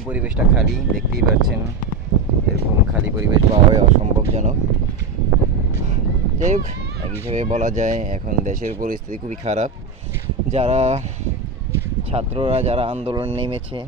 একদম পরিবেশটা খালি, দেখতেই পাচ্ছেন এরকম খালি পরিবেশ পাওয়া অসম্ভবজনক। যাই হোক, এক হিসাবে বলা যায় এখন দেশের পরিস্থিতি খুবই খারাপ। যারা ছাত্ররা, যারা আন্দোলন নেমেছে,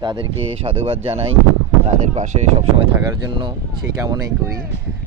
তাদেরকে সাধুবাদ জানাই। তাদের পাশে সবসময় থাকার জন্য সেই কামনাই করি।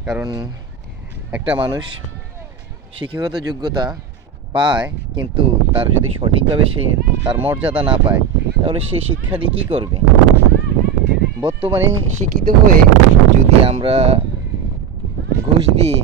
কারণ একটা মানুষ শিক্ষাগত যোগ্যতা পায়, কিন্তু তার যদি সঠিকভাবে সে তার মর্যাদা না পায়, তাহলে সে শিক্ষা দিয়ে কী করবে? বর্তমানে শিক্ষিত হয়ে যদি আমরা ঘুষ দিয়ে,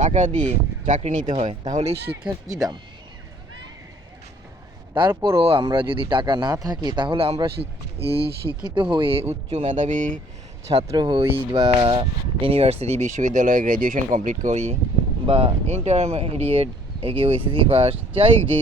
টাকা দিয়ে চাকরি নিতে হয়, তাহলে এই শিক্ষার কী দাম? তারপরও আমরা যদি টাকা না থাকে, তাহলে আমরা এই শিক্ষিত হয়ে উচ্চ মেধাবী ছাত্র হই বা ইউনিভার্সিটি, বিশ্ববিদ্যালয়ে গ্র্যাজুয়েশন কমপ্লিট করি বা ইন্টারমিডিয়েট কেউ এসএসসি পাস যাই যে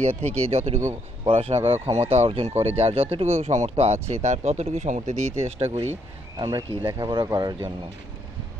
ইয়ে থেকে যতটুকু পড়াশোনা করার ক্ষমতা অর্জন করে, যার যতটুকু সামর্থ্য আছে, তার ততটুকু সামর্থ্য দিয়ে চেষ্টা করি আমরা কি লেখাপড়া করার জন্য।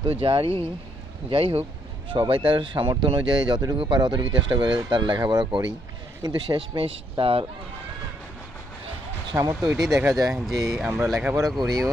তো যারই, যাই হোক, সবাই তার সামর্থ্য অনুযায়ী যতটুকু পারে অতটুকু চেষ্টা করে তার লেখাপড়া করি। কিন্তু শেষমেশ তার সামর্থ্য এটাই দেখা যায় যে আমরা লেখাপড়া করিও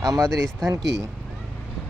আমাদের স্থান কি?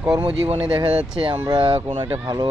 কর্মজীবনে দেখা যাচ্ছে আমরা কোনো একটা ভালো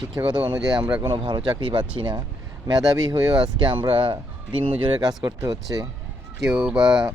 শিক্ষাগত অনুযায়ী আমরা কোনো ভালো চাকরি পাচ্ছি না। মেধাবী হয়েও আজকে আমরা দিনমজুরের কাজ করতে হচ্ছে। কেউ বা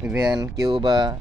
ভ্যান, কেউ বা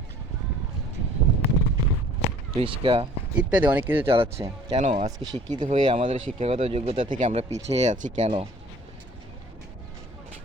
রিক্সা ইত্যাদি অনেক কিছু চালাচ্ছে। কেন? আজকে শিক্ষিত হয়ে আমাদের শিক্ষাগত যোগ্যতা থেকে আমরা পিছিয়ে আছি কেন?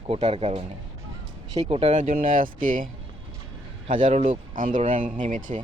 কোটার কারণে। সেই কোটার জন্য আজকে হাজারো লোক আন্দোলনে নেমেছে,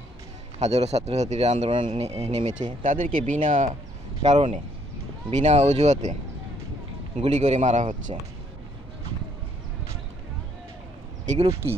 হাজারো ছাত্রছাত্রীরা আন্দোলন নেমেছে। তাদেরকে বিনা কারণে, বিনা অজুহাতে গুলি করে মারা হচ্ছে। এগুলো কি?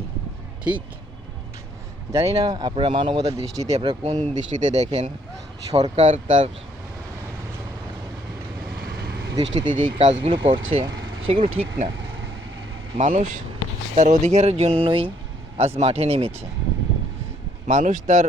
ঠিক? জানি না, আপনারা মানবতার দৃষ্টিতে, আপনারা কোন দৃষ্টিতে দেখেন? সরকার তার দৃষ্টিতে যেই কাজগুলো করছে, সেগুলো ঠিক না। মানুষ তার অধিকারের জন্যই আজ মাঠে নেমেছে। মানুষ তার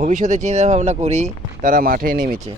ভবিষ্যতে চিন্তা ভাবনা করেই তারা মাঠে নেমেছে।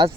আজ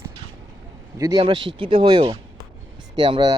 যদি আমরা শিক্ষিত হয়েও আজকে আমরা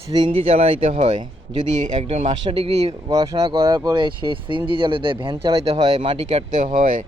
সিএনজি চালাইতে হয়, যদি একজন মাস্টার ডিগ্রি পড়াশোনা করার পরে সে সিএনজি চালাতে ভ্যান চালাইতে হয়, মাটি কাটতে হয়,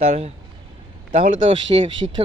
তার তাহলে তো সে শিক্ষা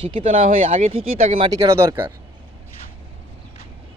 শিক্ষিত না হয়ে আগে থেকেই তাকে মাটি কাটা দরকার।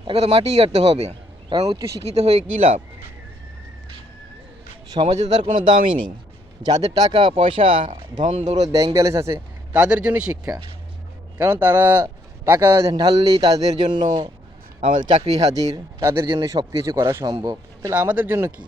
তাকে তো মাটিই কাটতে হবে। কারণ উচ্চ শিক্ষিত হয়ে কী লাভ? সমাজে তার কোনো দামই নেই। যাদের টাকা, পয়সা, ধন, দৌলত ব্যাংক ব্যালেন্স আছে, তাদের জন্য শিক্ষা। কারণ তারা টাকা ঢাললেই তাদের জন্য আমাদের চাকরি হাজির, তাদের জন্য সব কিছু করা সম্ভব। তাহলে আমাদের জন্য কি?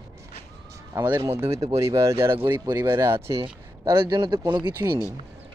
আমাদের মধ্যবিত্ত পরিবার, যারা গরিব পরিবারে আছে, তাদের জন্য তো কোনো কিছুই নেই।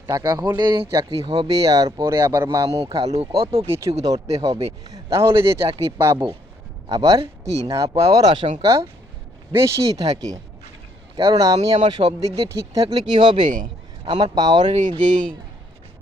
টাকা হলে চাকরি হবে, আর পরে আবার মামু, খালু, কত কিছু ধরতে হবে। তাহলে যে চাকরি পাবো। আবার কি? না পাওয়ার আশঙ্কা বেশি থাকে। কারণ আমি আমার সব দিক দিয়ে ঠিক থাকলে কি হবে? আমার পাওয়ারের যেই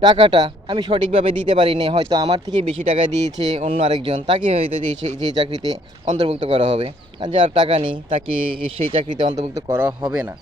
টাকাটা আমি সঠিকভাবে দিতে পারি পারিনি, হয়তো আমার থেকে বেশি টাকা দিয়েছে অন্য আরেকজন, তাকে হয়তো যে চাকরিতে অন্তর্ভুক্ত করা হবে। আর যার টাকা নেই, তাকে সেই চাকরিতে অন্তর্ভুক্ত করা হবে না।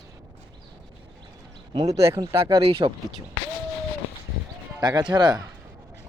মূলত এখন টাকারই সব কিছু। টাকা ছাড়া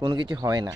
কোনো কিছু হয় না।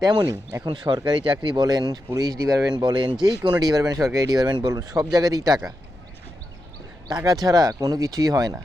তেমনই এখন সরকারি চাকরি বলেন, পুলিশ ডিপার্টমেন্ট বলেন, যেই কোনো ডিপার্টমেন্ট, সরকারি ডিপার্টমেন্ট বলুন, সব জায়গাতেই টাকা। টাকা ছাড়া কোনো কিছুই হয় না।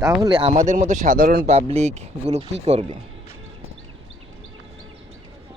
তাহলে আমাদের মতো সাধারণ পাবলিকগুলো কি করবে?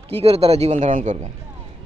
কি করে তারা জীবন ধারণ করবে?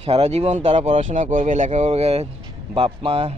সারা জীবন তারা পড়াশোনা করবে, লেখাপড়া বাপ মা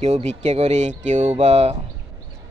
কেউ ভিক্ষা করে, কেউ বা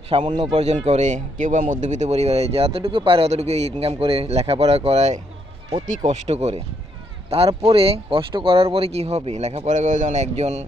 সামান্য উপার্জন করে, কেউ বা মধ্যবিত্ত পরিবারে যতটুকু পারে, অতটুকু ইনকাম করে, লেখাপড়া করায়, অতি কষ্ট করে। তারপরে কষ্ট করার পরে কি হবে? লেখাপড়া করে যখন একজন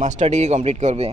মাস্টার ডিগ্রি কমপ্লিট করবে,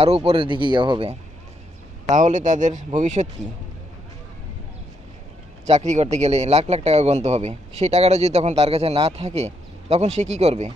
আরও উপরের দিকে ইয়ে হবে, তাহলে তাদের ভবিষ্যৎ কী? চাকরি করতে গেলে লাখ লাখ টাকা গণতে হবে, সেই টাকাটা যদি তখন তার কাছে না থাকে, তখন সে কী করবে?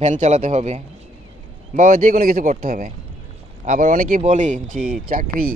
ভ্যান চালাতে হবে, বা যে কোনো কিছু করতে হবে। আবার অনেকেই বলে যে, চাকরি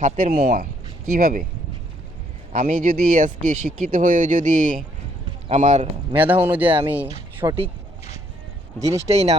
হাতের মোয়া, কীভাবে? আমি যদি আজকে শিক্ষিত হয়েও যদি আমার মেধা অনুযায়ী আমি সঠিক জিনিসটাই না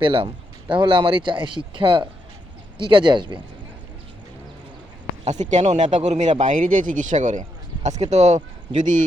পেলাম, তাহলে আমার এই শিক্ষা কী কাজে আসবে? আজকে কেন নেতাকর্মীরা বাইরে যেয়ে চিকিৎসা করে? আজকে তো যদি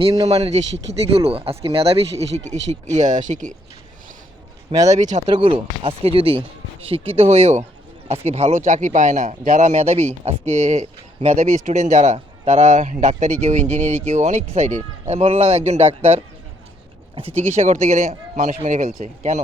নিম্নমানের যে শিক্ষিতগুলো, আজকে মেধাবী মেধাবী ছাত্রগুলো আজকে যদি শিক্ষিত হয়েও আজকে ভালো চাকরি পায় না, যারা মেধাবী, আজকে মেধাবী স্টুডেন্ট যারা, তারা ডাক্তারি কেউ, ইঞ্জিনিয়ারিং কেউ, অনেক সাইডে। বললাম একজন ডাক্তার আচ্ছা চিকিৎসা করতে গেলে মানুষ মেরে ফেলছে। কেন?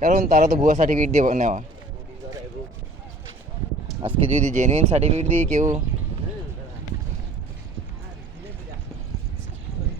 কারণ তারা তো ভুয়া সার্টিফিকেট দিয়ে নেওয়া। আজকে যদি জেনুইন সার্টিফিকেট দিয়ে কেউ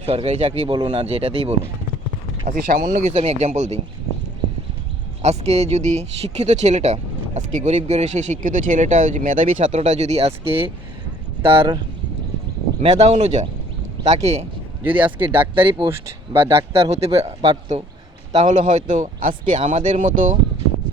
সরকারি চাকরি বলুন আর যেটাতেই বলুন। আজকে সামান্য কিছু আমি এক্সাম্পল দিই। আজকে যদি শিক্ষিত ছেলেটা, আজকে গরিব গরিব সেই শিক্ষিত ছেলেটা মেধাবী ছাত্রটা যদি আজকে তার মেধা অনুযায়ী তাকে যদি আজকে ডাক্তারি পোস্ট বা ডাক্তার হতে পারতো, তাহলে হয়তো আজকে আমাদের মতো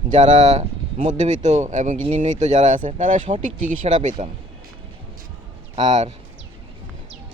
যারা মধ্যবিত্ত এবং কি যারা আছে, তারা সঠিক চিকিৎসাটা পেতাম। আর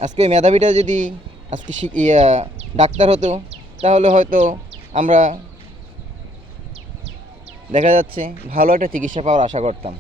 আজকে মেধাবীটা যদি আজকে ইয়া, ডাক্তার হতো, তাহলে হয়তো আমরা দেখা যাচ্ছে ভালো একটা চিকিৎসা পাওয়ার আশা করতাম।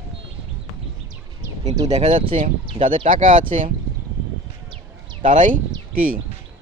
কিন্তু দেখা যাচ্ছে যাদের টাকা আছে, তারাই কি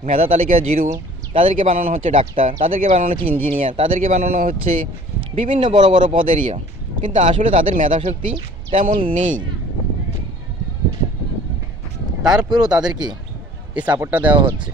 মেধা তালিকায় জিরু, তাদেরকে বানানো হচ্ছে ডাক্তার, তাদেরকে বানানো হচ্ছে ইঞ্জিনিয়ার, তাদেরকে বানানো হচ্ছে বিভিন্ন বড় বড় পদের ইয়ে। কিন্তু আসলে তাদের মেধাশক্তি তেমন নেই। তারপরেও তাদেরকে এই সাপোর্টটা দেওয়া হচ্ছে।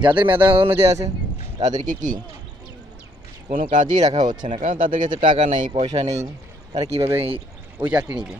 যাদের মেধা অনুযায়ী আছে, তাদেরকে কি কোনো কাজই রাখা হচ্ছে না। কারণ তাদের কাছে টাকা নেই, পয়সা নেই, তারা কীভাবে ওই চাকরি নিবে?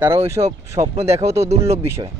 তারা ওইসব স্বপ্ন দেখাও তো দুর্লভ বিষয়।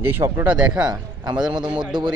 যে স্বপ্নটা দেখা আমাদের মতো মধ্য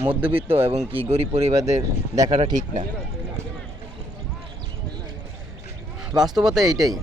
মধ্যবিত্ত এবং কি গরিব পরিবারদের দেখাটা ঠিক না। বাস্তবতা এইটাই।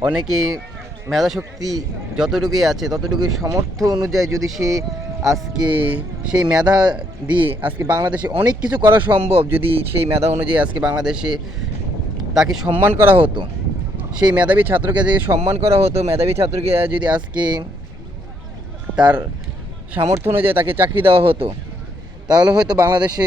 অনেকে মেধাশক্তি যতটুকুই আছে, ততটুকুই সমর্থ অনুযায়ী যদি সে আজকে, সেই মেধা দিয়ে আজকে বাংলাদেশে অনেক কিছু করা সম্ভব যদি সেই মেধা অনুযায়ী আজকে বাংলাদেশে তাকে সম্মান করা হতো। সেই মেধাবী ছাত্রকে যদি সম্মান করা হতো, মেধাবী ছাত্রকে যদি আজকে তার সামর্থ্য অনুযায়ী তাকে চাকরি দেওয়া হতো। তাহলে হয়তো বাংলাদেশে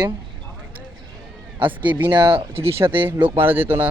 আজকে বিনা চিকিৎসাতে লোক মারা যেত না,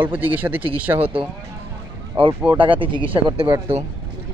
অল্প চিকিৎসাতে চিকিৎসা হতো, অল্প টাকাতে চিকিৎসা করতে পারতো,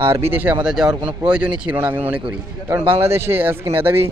আর বিদেশে আমাদের যাওয়ার কোনো প্রয়োজনই ছিল না আমি মনে করি। কারণ বাংলাদেশে আজকে মেধাবী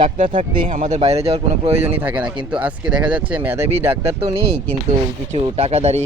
ডাক্তার থাকতে আমাদের বাইরে যাওয়ার কোনো প্রয়োজনই থাকে না। কিন্তু আজকে দেখা যাচ্ছে মেধাবী ডাক্তার তো নেই, কিন্তু কিছু টাকাদারি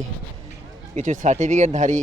কিছু সার্টিফিকেটধারী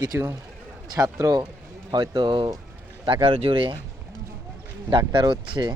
কিছু ছাত্র হয়তো টাকার জোরে ডাক্তার হচ্ছে।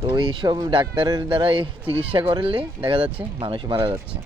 তো এইসব ডাক্তারের দ্বারাই চিকিৎসা করলে দেখা যাচ্ছে মানুষ মারা যাচ্ছে।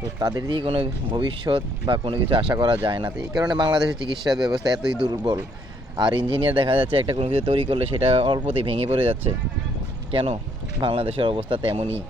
তো তাদের দিয়ে কোনো ভবিষ্যৎ বা কোনো কিছু আশা করা যায় না। তো এই কারণে বাংলাদেশের চিকিৎসা ব্যবস্থা এতই দুর্বল। আর ইঞ্জিনিয়ার দেখা যাচ্ছে একটা কোনো কিছু তৈরি করলে সেটা অল্পতেই ভেঙে পড়ে যাচ্ছে। কেন? বাংলাদেশের অবস্থা তেমনই।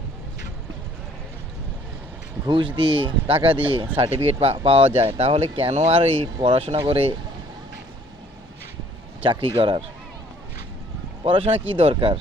ঘুষ দিয়ে, টাকা দিয়ে সার্টিফিকেট পাওয়া যায়, তাহলে কেন আর এই পড়াশোনা করে চাকরি করার? পড়াশোনা কি দরকার?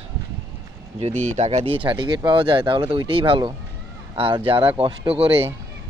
যদি টাকা দিয়ে সার্টিফিকেট পাওয়া যায়, তাহলে তো ওইটাই ভালো। আর যারা কষ্ট করে,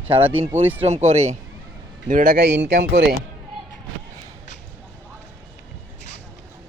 সারাদিন পরিশ্রম করে দুটো টাকা ইনকাম করে,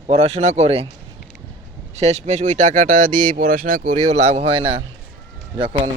পড়াশোনা করে, শেষমেশ ওই টাকাটা দিয়ে পড়াশোনা করেও লাভ হয় না, যখন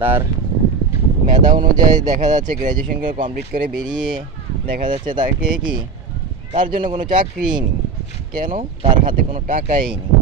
তার মেধা অনুযায়ী দেখা যাচ্ছে গ্র্যাজুয়েশন করে কমপ্লিট করে বেরিয়ে দেখা যাচ্ছে তাকে কি তার জন্য কোনো চাকরিই নেই। কেন? তার হাতে কোনো টাকাই নেই।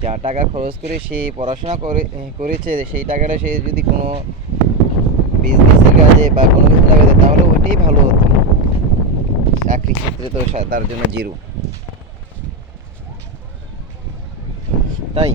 যা টাকা খরচ করে সে পড়াশোনা করে, করেছে, সেই টাকাটা সে যদি কোনো বিজনেসের কাজে বা কোনো কিছু লাগাতে, তাহলে ওইটাই ভালো হতো। চাকরি ক্ষেত্রে তো তার জন্য জিরো। তাই?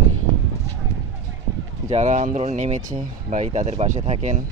যারা আন্দোলন নেমেছে ভাই, তাদের পাশে থাকেন।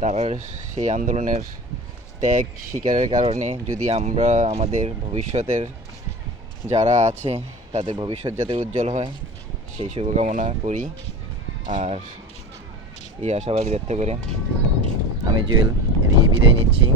তারা সেই আন্দোলনের ত্যাগ শিকারের কারণে যদি আমরা আমাদের ভবিষ্যতের যারা আছে, তাদের ভবিষ্যৎ যাতে উজ্জ্বল হয়, সেই শুভকামনা করি। আর এই আশাবাদ ব্যক্ত করে আমি জুয়েল এদিকে বিদায় নিচ্ছি।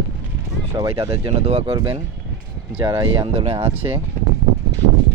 সবাই তাদের জন্য দোয়া করবেন। যারা এই আন্দোলনে আছে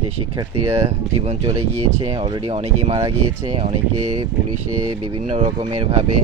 যে শিক্ষার্থীরা জীবন চলে গিয়েছে অলরেডি অনেকেই মারা গিয়েছে, অনেকে পুলিশে বিভিন্ন রকমের ভাবে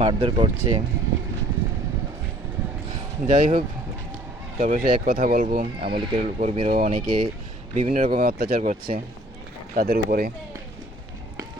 মারধর করছে। যাই হোক, সর্বশেষ এক কথা বলব, আমলিকের কর্মীরাও অনেকে বিভিন্ন রকমের অত্যাচার করছে তাদের উপরে।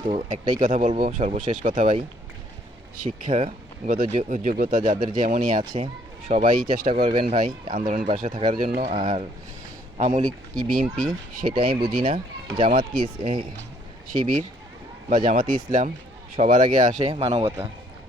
তো একটাই কথা বলব, সর্বশেষ কথা ভাই, শিক্ষাগত যোগ্যতা যাদের যেমনই আছে, সবাই চেষ্টা করবেন ভাই আন্দোলন পাশে থাকার জন্য, আর আমলিক কি বিএনপি, সেটা আমি বুঝি না। জামাত কি শিবির বা জামাতি ইসলাম, সবার আগে আসে মানবতা।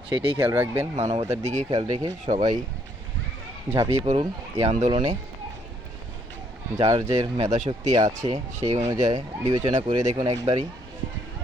সেটাই খেয়াল রাখবেন, মানবতার দিকে খেয়াল রেখে সবাই ঝাঁপিয়ে পড়ুন এই আন্দোলনে। যার যে মেধাশক্তি আছে, সেই অনুযায়ী বিবেচনা করে দেখুন একবারই।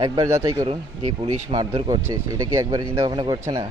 একবার যাচাই করুন যে পুলিশ মারধর করছে এটা কি একবারে চিন্তা ভাবনা করছে না?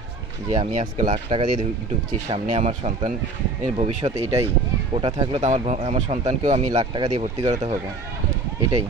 যে আমি আজকে লাখ টাকা দিয়ে ঢুকছি, সামনে আমার সন্তানের ভবিষ্যৎ এটাই। ওটা থাকলে তো আমার আমার সন্তানকেও আমি লাখ টাকা দিয়ে ভর্তি করাতে হবে। এটাই।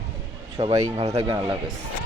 সবাই ভালো থাকবেন, আল্লাহ হাফেজ।